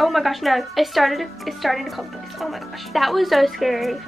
Oh my gosh, no. It started, it's starting to come place. Oh my gosh. That was so scary.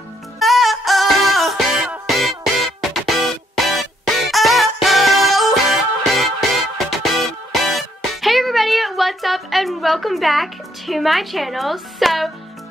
Hey everybody, what's up and welcome back to my channel. So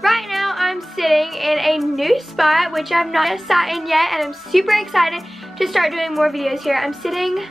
right now I'm sitting in a new spot which I've not sat in yet and I'm super excited to start doing more videos here. I'm sitting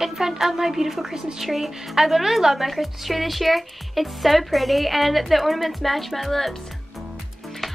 in front of my beautiful Christmas tree. I literally love my Christmas tree this year. It's so pretty and the ornaments match my lips.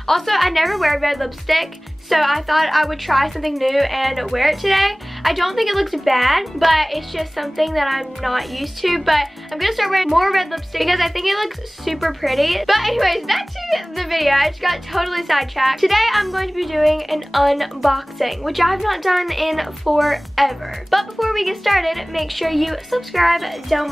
Also, I never wear red lipstick, so I thought I would try something new and wear it today. I don't think it looks bad, but it's just something that I'm not used to. But I'm gonna start wearing more red lipstick because I think it looks super pretty. But anyways, back to the video. I just got totally sidetracked. Today I'm going to be doing an unboxing, which I've not done in forever. But before we get started, make sure you subscribe down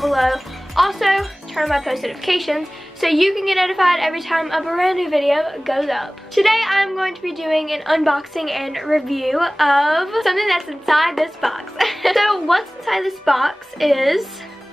below. Also, turn on my post notifications so you can get notified every time a brand new video goes up. Today I'm going to be doing an unboxing and review of something that's inside this box. so what's inside this box is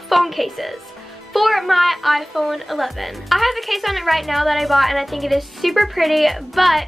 phone cases for my iPhone 11. I have a case on it right now that I bought and I think it is super pretty, but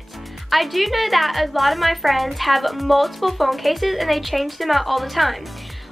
I do know that a lot of my friends have multiple phone cases and they change them out all the time.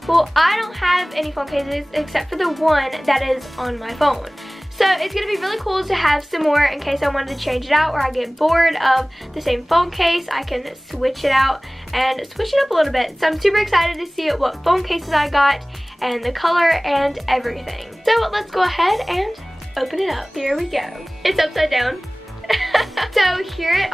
Well, I don't have any phone cases except for the one that is on my phone. So it's going to be really cool to have some more in case I wanted to change it out or I get bored of the same phone case. I can switch it out and switch it up a little bit. So I'm super excited to see what phone cases I got and the color and everything. So let's go ahead and open it up. Here we go. It's upside down. so here it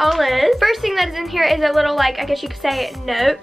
all is. First thing that is in here is a little like, I guess you could say note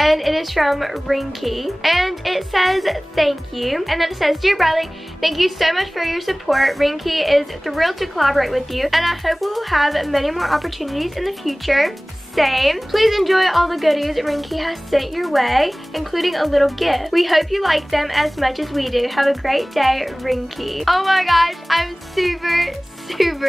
and it is from Ringke. And it says, thank you. And then it says, Dear Bryleigh, thank you so much for your support. Ringke is thrilled to collaborate with you, and I hope we will have many more opportunities in the future. Same. Please enjoy all the goodies Ringke has sent your way, including a little gift. We hope you like them as much as we do. Have a great day, Ringke. Oh my gosh, I'm super, super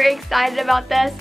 excited about this.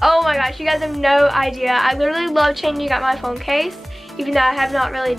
Oh my gosh, you guys have no idea. I literally love changing out my phone case even though I have not really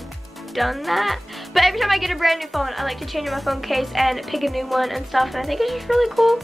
done that. But every time I get a brand new phone, I like to change my phone case and pick a new one and stuff, and I think it's just really cool.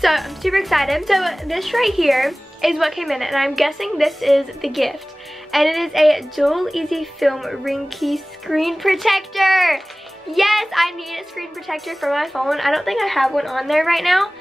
So I'm super excited. So this right here is what came in and I'm guessing this is the gift. And it is a dual easy film Ringke screen protector. Yes, I need a screen protector for my phone. I don't think I have one on there right now,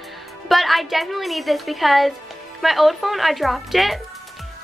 but I definitely need this because my old phone, I dropped it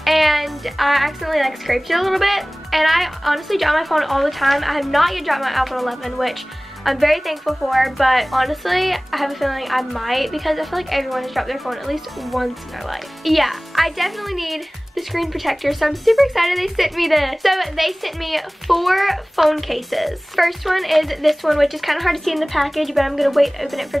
and I accidentally like scraped it a little bit and I honestly drop my phone all the time. I have not yet dropped my iPhone 11 which I'm very thankful for but honestly I have a feeling I might because I feel like everyone has dropped their phone at least once in their life. Yeah, I definitely need the screen protector so I'm super excited they sent me this. So they sent me four phone cases. First one is this one which is kind of hard to see in the package but I'm going to wait open it for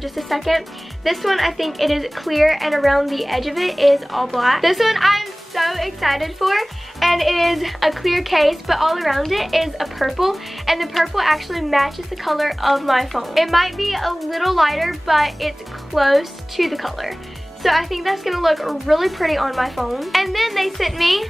just a second. This one I think it is clear and around the edge of it is all black. This one I'm so excited for and it is a clear case but all around it is a purple and the purple actually matches the color of my phone. It might be a little lighter but it's close to the color. So I think that's to look really pretty on my phone. And then they sent me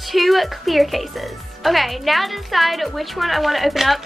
two clear cases. Okay, now to decide which one I want to open up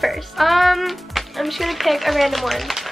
first. Um, I'm just to pick a random one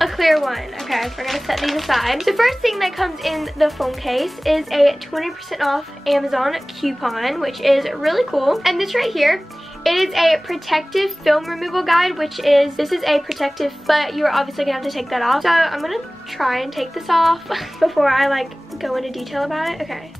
a clear one. Okay, we're gonna set these aside. The first thing that comes in the phone case is a 20% off Amazon coupon, which is really cool. And this right here, it is a protective film removal guide, which is, this is a protective, but you're obviously gonna have to take that off. So I'm gonna try and take this off before I like go into detail about it. Okay,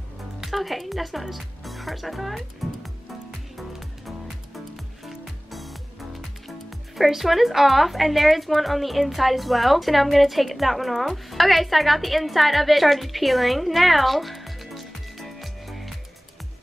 okay, that's not as hard as I thought. First one is off, and there is one on the inside as well. So now I'm gonna take that one off. Okay, so I got the inside of it started peeling. Now,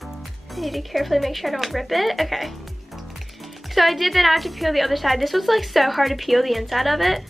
I need to carefully make sure I don't rip it. Okay. So I did then I have to peel the other side. This was like so hard to peel the inside of it.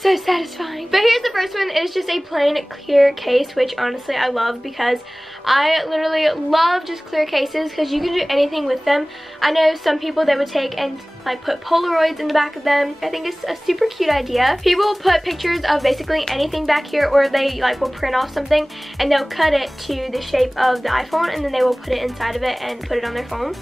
So satisfying. But here's the first one. It's just a plain clear case, which honestly I love because I literally love just clear cases because you can do anything with them. I know some people they would take and like put Polaroids in the back of them. I think it's a super cute idea. People put pictures of basically anything back here or they like will print off something and they'll cut it to the shape of the iPhone and then they will put it inside of it and put it on their phone.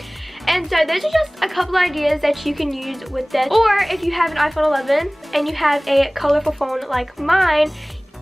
And so those are just a couple ideas that you can use with this. Or if you have an iPhone 11 and you have a colorful phone like mine,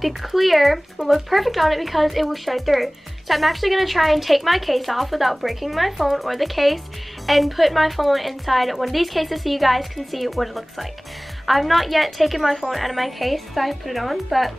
the clear will look perfect on it because it will show through. So I'm actually going to try and take my case off without breaking my phone or the case and put my phone inside one of these cases so you guys can see what it looks like. I've not yet taken my phone out of my case so I put it on, but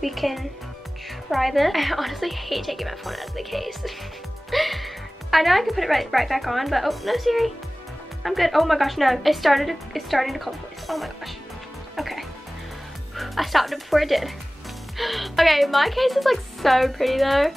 we can try this. I honestly hate taking my phone out of the case. I know I can put it right, right back on, but oh, no Siri. I'm good. Oh my gosh, no. It started, it's starting to call voice. Oh my gosh. Okay. I stopped it before it did. Okay, my case is like so pretty though.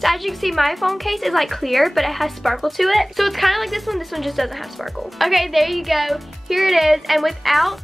So as you can see, my phone case is like clear, but it has sparkle to it. So it's kind of like this one. This one just doesn't have sparkle. Okay, there you go. Here it is. And without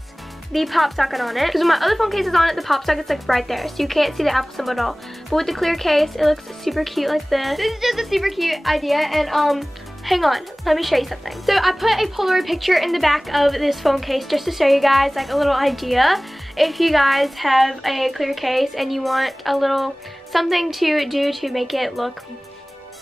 the pop socket on it. Because when my other phone case is on it, the pop socket's like right there. So you can't see the Apple symbol at all. But with the clear case, it looks super cute like this. This is just a super cute idea. And um, hang on, let me show you something. So I put a Polaroid picture in the back of this phone case just to show you guys like a little idea if you guys have a clear case and you want a little something to do to make it look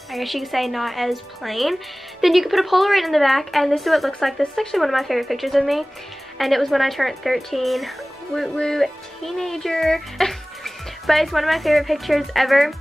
I guess you could say not as plain, then you can put a Polaroid in the back and this is what it looks like. This is actually one of my favorite pictures of me and it was when I turned 13. Woo woo teenager. but it's one of my favorite pictures ever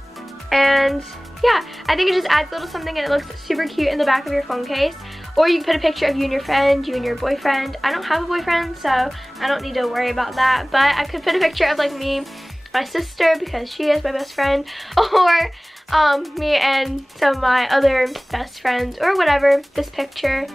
and yeah, I think it just adds a little something and it looks super cute in the back of your phone case. Or you can put a picture of you and your friend, you and your boyfriend. I don't have a boyfriend, so I don't need to worry about that. But I could put a picture of like me, my sister, because she is my best friend. Or um, me and some of my other best friends or whatever. This picture,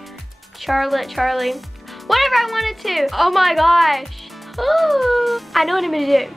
Charlotte, Charlie, whatever I wanted to. Oh my gosh. I know what I'm gonna do.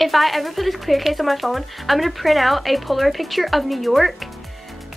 If I ever put this clear case on my phone, I'm gonna print out a Polaroid picture of New York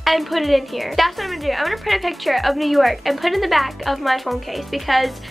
and put it in here. That's what I'm gonna do. I'm gonna print a picture of New York and put it in the back of my phone case because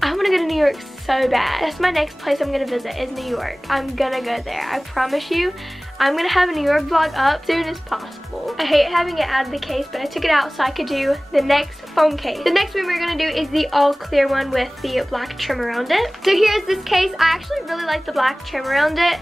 I wanna go to New York so bad. That's my next place I'm gonna visit is New York. I'm gonna go there. I promise you. I'm gonna have a New York vlog up soon as possible. I hate having it out of the case, but I took it out so I could do the next phone case. The next one we're gonna do is the all clear one with the black trim around it. So here's this case. I actually really like the black trim around it.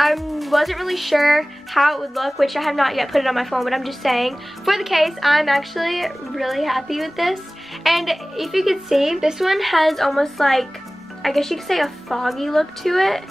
I wasn't really sure how it would look, which I have not yet put it on my phone, but I'm just saying. For the case, I'm actually really happy with this. And if you could see, this one has almost like, I guess you could say a foggy look to it.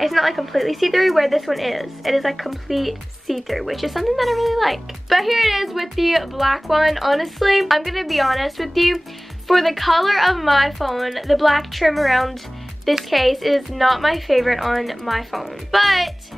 It's not like completely see-through where this one is. It is like complete see-through, which is something that I really like. But here it is with the black one. Honestly, I'm gonna be honest with you. For the color of my phone, the black trim around this case is not my favorite on my phone. But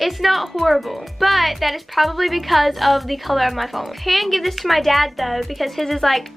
it's not horrible, but that is probably because of the color of my phone. I can give this to my dad though because his is like,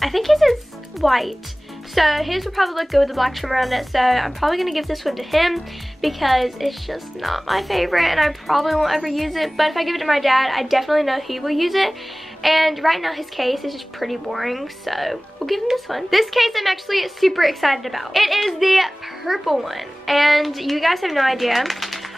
I think his is white. So his would probably look good with the black trim around it. So I'm probably going to give this one to him because it's just not my favorite and I probably won't ever use it. But if I give it to my dad, I definitely know he will use it. And right now his case is just pretty boring, so we'll give him this one. This case I'm actually super excited about. It is the purple one, and you guys have no idea.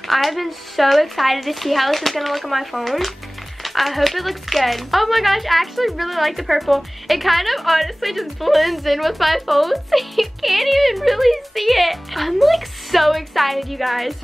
I've been so excited to see how this is gonna look on my phone. I hope it looks good. Oh my gosh, I actually really like the purple. It kind of honestly just blends in with my phone, so you can't even really see it. I'm like so excited, you guys.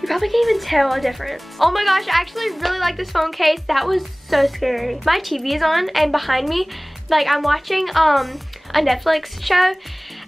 You probably can't even tell a difference. Oh my gosh, I actually really like this phone case. That was so scary. My TV is on and behind me, like I'm watching um a Netflix show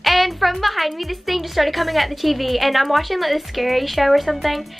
and from behind me this thing just started coming at the TV and I'm watching like this scary show or something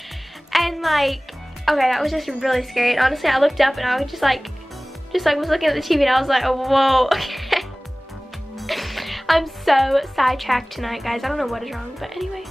and like okay that was just really scary and honestly I looked up and I was just like just like was looking at the TV and I was like oh whoa okay I'm so sidetracked tonight guys I don't know what is wrong but anyways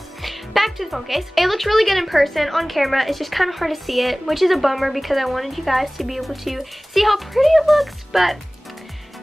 back to the phone case. It looks really good in person. On camera, it's just kind of hard to see it, which is a bummer because I wanted you guys to be able to see how pretty it looks, but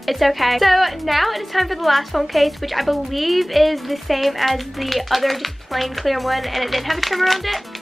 it's okay. So now it is time for the last phone case, which I believe is the same as the other just plain clear one, and it didn't have a trim around it.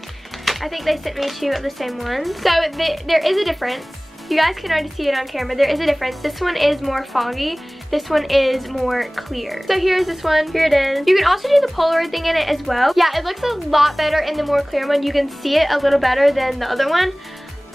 I think they sent me two of the same ones. So the, there is a difference. You guys can already see it on camera. There is a difference. This one is more foggy. This one is more clear. So here's this one. Here it is. You can also do the Polaroid thing in it as well. Yeah, it looks a lot better in the more clear one. You can see it a little better than the other one.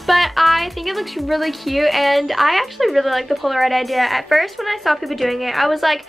But I think it looks really cute and I actually really like the Polaroid idea. At first when I saw people doing it, I was like,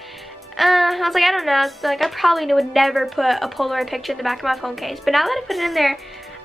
uh, I was like, I don't know. So, like, I probably would never put a Polaroid picture in the back of my phone case. But now that I put it in there,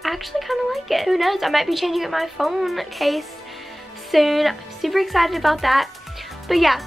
Actually kind of like it. Who knows? I might be changing up my phone case soon. I'm super excited about that. But yeah,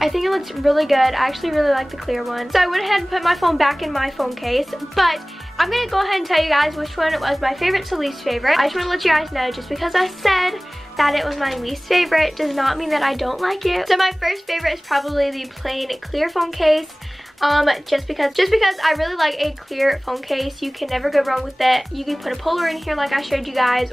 I think it looks really good. I actually really like the clear one. So I went ahead and put my phone back in my phone case. But I'm to go ahead and tell you guys which one was my favorite to least favorite. I just want to let you guys know just because I said that it was my least favorite does not mean that I don't like it. So my first favorite is probably the plain clear phone case. Um, just because just because I really like a clear phone case. You can never go wrong with it. You can put a polar in here like I showed you guys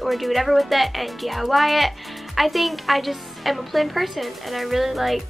or do whatever with it and DIY it. I think I just am a plain person and I really like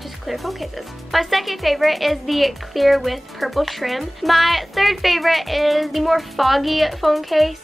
just clear phone cases. My second favorite is the clear with purple trim. My third favorite is the more foggy phone case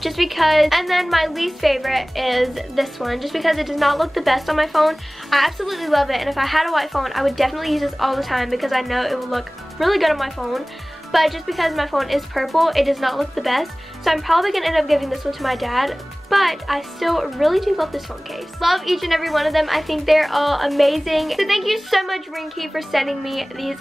just because, and then my least favorite is this one, just because it does not look the best on my phone. I absolutely love it, and if I had a white phone, I would definitely use this all the time because I know it will look really good on my phone. But just because my phone is purple, it does not look the best. So I'm probably going to end up giving this one to my dad but I still really do love this phone case. Love each and every one of them. I think they're all amazing. So thank you so much Ringke for sending me these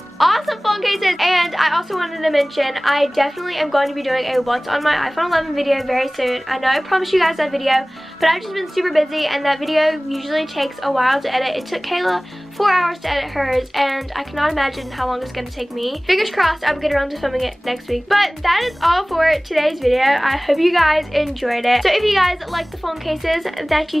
awesome phone cases. And I also wanted to mention I definitely am going to be doing a what's on my iPhone 11 video very soon. I know I promised you guys that video, but I've just been super busy and that video usually takes a while to edit. It took Kayla four hours to edit hers and I cannot imagine how long it's going to take me. Fingers crossed I will get around to filming it next week. But that is all for today's video. I hope you guys enjoyed it. So if you guys like the phone cases that you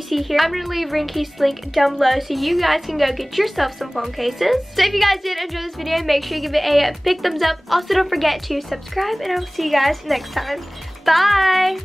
see here, I'm going to leave Ringke's link down below so you guys can go get yourself some phone cases. So if you guys did enjoy this video, make sure you give it a big thumbs up. Also don't forget to subscribe and I will see you guys next time. Bye!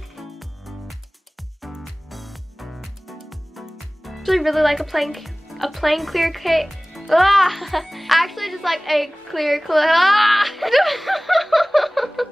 actually really like a plain a plain clear cake. Ah, actually just like a clear clear. Ah.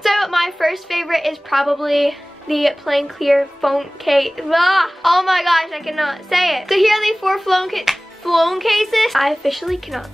so my first favorite is probably the plain clear phone case. Ah. Oh my gosh, I cannot say it. So here are the four phone, ca phone cases. I officially cannot